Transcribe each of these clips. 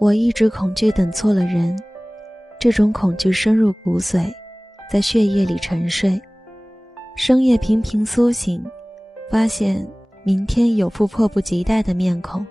我一直恐惧等错了人，这种恐惧深入骨髓，在血液里沉睡。深夜频频苏醒，发现明天有副迫不及待的面孔，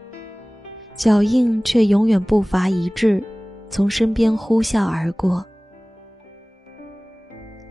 脚印却永远步伐一致，从身边呼啸而过。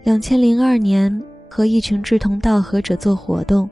两千零二年，和一群志同道合者做活动，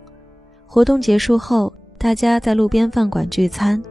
活动结束后，大家在路边饭馆聚餐，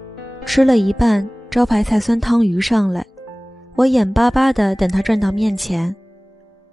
吃了一半，招牌菜酸汤鱼上来，我眼巴巴的等他转到面前。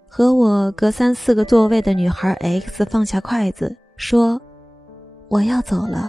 和我隔三四个座位的女孩 X 放下筷子，说：“我要走了。”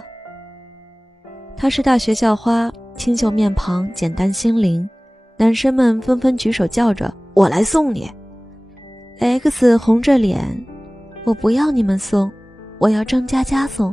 她是大学校花，清秀面庞，简单心灵。男生们纷纷举手叫着：“我来送你。”X 红着脸：“我不要你们送，我要张佳佳送。”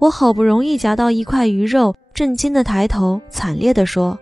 我好不容易夹到一块鱼肉，震惊的抬头，惨烈的说：“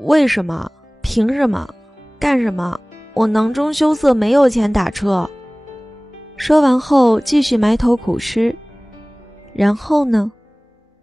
为什么？凭什么？干什么？”我囊中羞涩，没有钱打车。说完后，继续埋头苦吃。然后呢？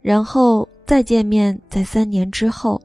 然后再见面，在三年之后。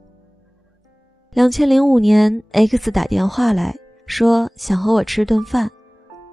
两千零五年，X 打电话来说想和我吃顿饭。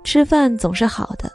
吃饭总是好的，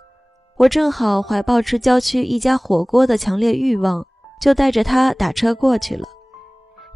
我正好怀抱吃郊区一家火锅的强烈欲望，就带着他打车过去了。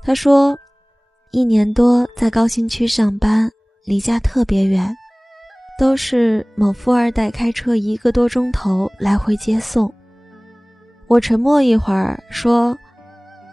他说，一年多在高新区上班。离家特别远，都是某富二代开车一个多钟头来回接送。我沉默一会儿，说：“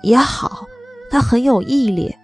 也好，他很有毅力。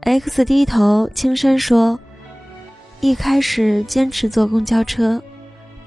”X 低头轻声说：“一开始坚持坐公交车，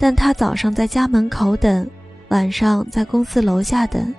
但他早上在家门口等，晚上在公司楼下等，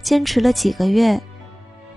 坚持了几个月。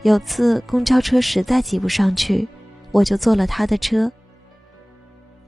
有次公交车实在挤不上去，我就坐了他的车。”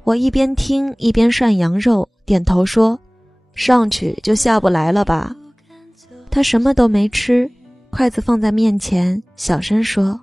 我一边听一边涮羊肉，点头说：“上去就下不来了吧？”他什么都没吃，筷子放在面前，小声说：“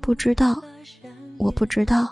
不知道，我不知道。”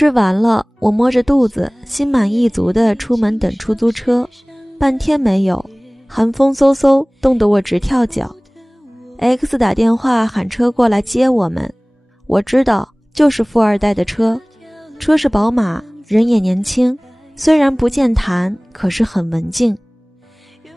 吃完了，我摸着肚子，心满意足地出门等出租车，半天没有，寒风嗖嗖，冻得我直跳脚。X 打电话喊车过来接我们，我知道就是富二代的车。车是宝马，人也年轻，虽然不健谈，可是很文静。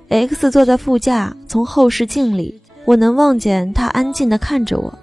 X 坐在副驾，从后视镜里，我能望见他安静地看着我。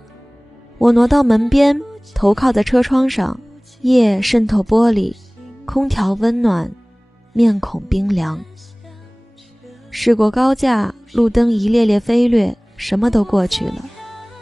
我挪到门边，头靠在车窗上，夜渗透玻璃，空调温暖，面孔冰凉。驶过高架，路灯一列列飞掠，什么都过去了，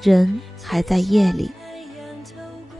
人还在夜里。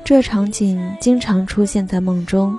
这场景经常出现在梦中，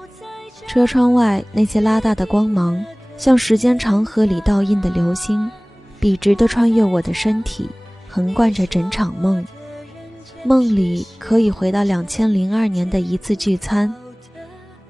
车窗外那些拉大的光芒，像时间长河里倒映的流星，笔直地穿越我的身体，横贯着整场梦。梦里可以回到两千零二年的一次聚餐，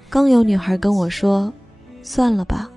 刚有女孩跟我说：“算了吧。”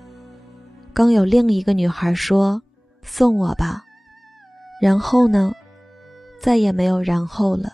刚有另一个女孩说：“送我吧。”然后呢？再也没有然后了。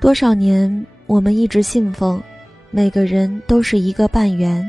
多少年，我们一直信奉，每个人都是一个半圆，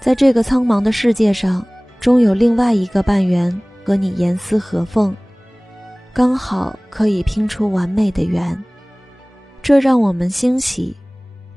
在这个苍茫的世界上，终有另外一个半圆和你严丝合缝，刚好可以拼出完美的圆。这让我们欣喜，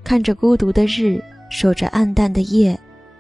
看着孤独的日，守着暗淡的夜，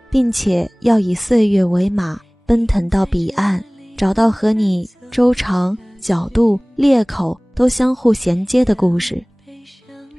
并且要以岁月为马，奔腾到彼岸，找到和你周长、角度、裂口都相互衔接的故事。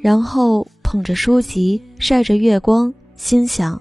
然后捧着书籍，晒着月光，心想：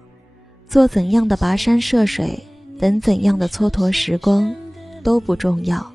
做怎样的跋山涉水，等怎样的蹉跎时光，都不重要，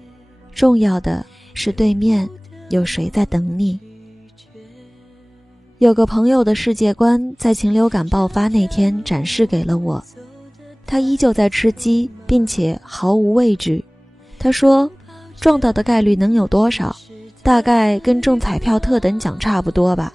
重要的是对面有谁在等你。有个朋友的世界观在禽流感爆发那天展示给了我，他依旧在吃鸡，并且毫无畏惧。他说：“撞到的概率能有多少？”大概跟中彩票特等奖差不多吧，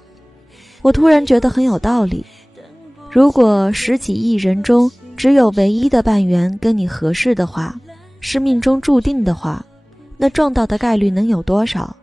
我突然觉得很有道理。如果十几亿人中只有唯一的半圆跟你合适的话，是命中注定的话，那撞到的概率能有多少？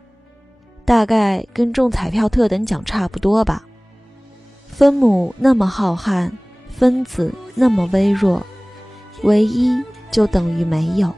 大概跟中彩票特等奖差不多吧。分母那么浩瀚，分子那么微弱，唯一就等于没有。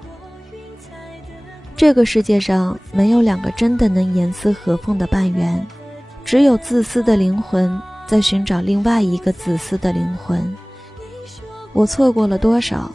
这个世界上没有两个真的能严丝合缝的半圆，只有自私的灵魂在寻找另外一个自私的灵魂。我错过了多少？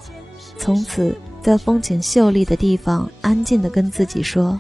从此在风景秀丽的地方，安静地跟自己说：“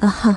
啊哈，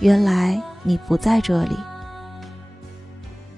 原来你不在这里。”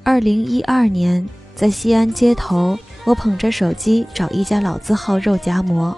二零一二年，在西安街头，我捧着手机找一家老字号肉夹馍。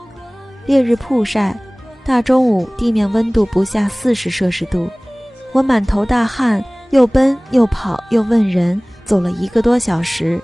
烈日曝晒，大中午地面温度不下四十摄氏度，我满头大汗，又奔又跑又问人，走了一个多小时，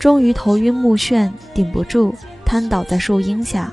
终于头晕目眩，顶不住，瘫倒在树荫下。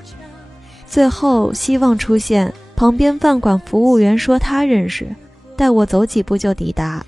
最后希望出现，旁边饭馆服务员说他认识，带我走几步就抵达。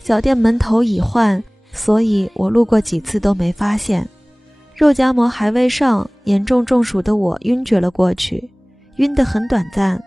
小店门头已换，所以我路过几次都没发现。肉夹馍还未上，严重中暑的我晕厥了过去，晕得很短暂。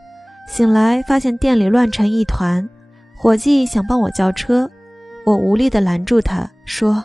醒来发现店里乱成一团，伙计想帮我叫车，我无力地拦住他说：“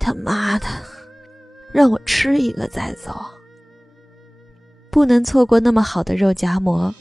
他妈的，让我吃一个再走。不能错过那么好的肉夹馍，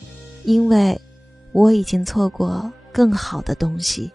因为我已经错过更好的东西。”